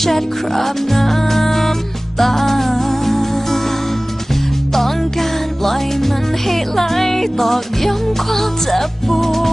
เช็ดคราบน้ำตา ต้องการปล่อยมันให้ไหลตอกย้ำความเจ็บป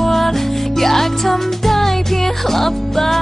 วด อยากทำได้เพียงหลับตา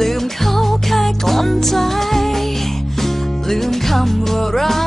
ลืมเขาแค่กล่อมใจ ลืมคำว่าเรา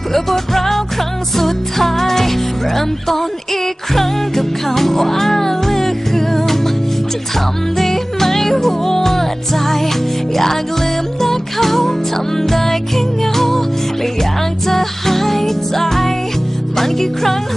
เพื่อปวดร้าวครั้งสุดท้าย เริ่มต้นอีกครั้งกับคำว่าเลือกคืมจะทำได้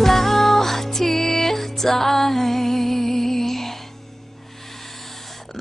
แล้วที่ใจ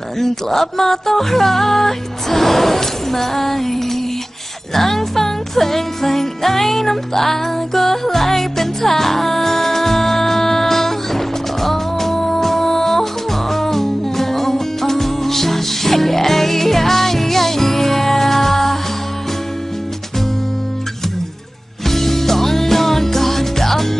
มันกลับมาต้องรักเธอไหมนั่งฟังเพลงเพลงในน้ำตาก็ไหล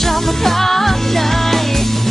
ช้ำข้างใน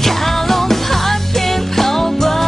แค่ลมพัดเพียงเผาเบา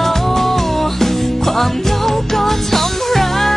ความเหงาก็ทำร้า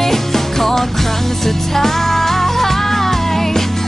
ยขอครั้งสุดท้าย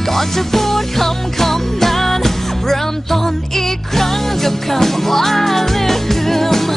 ก่อนจะพูดคำคำนั้น เริ่มต้นอีกครั้งกับคำว่าเลือกลืม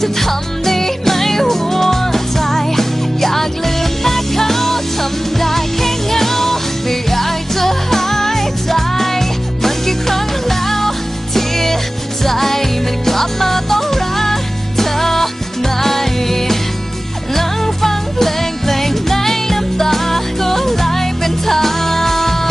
จะทำได้ ใจมันกลับมาต้องรักเธอใหม่นั่งฟังเพลงเพลงในน้ำตาก็ไหลเป็นทา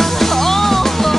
งโอ้โอ้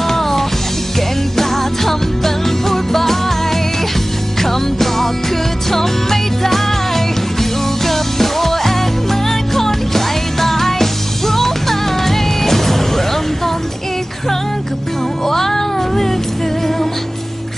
เก่งกล้าทำเป็นพูดไปคำตอบคือทำไม่ได้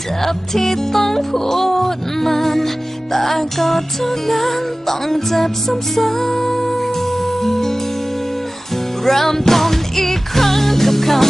เจ็บที่ต้องพูดมัน แต่ก็เท่านั้นต้องเจ็บซ้ำๆเริ่มต้นอีกครั้งกับคำ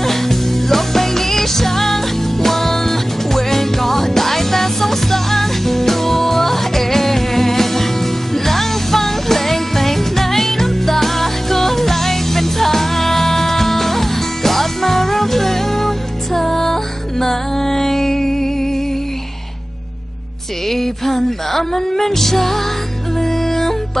ผ่านมามันเหมือนฉันลืมไป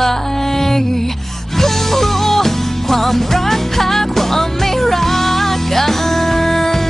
เพิ่งรู้ความรักแพ้ความไม่รักกัน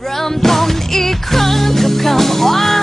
เริ่มต้นอีกครั้งกับคำว่า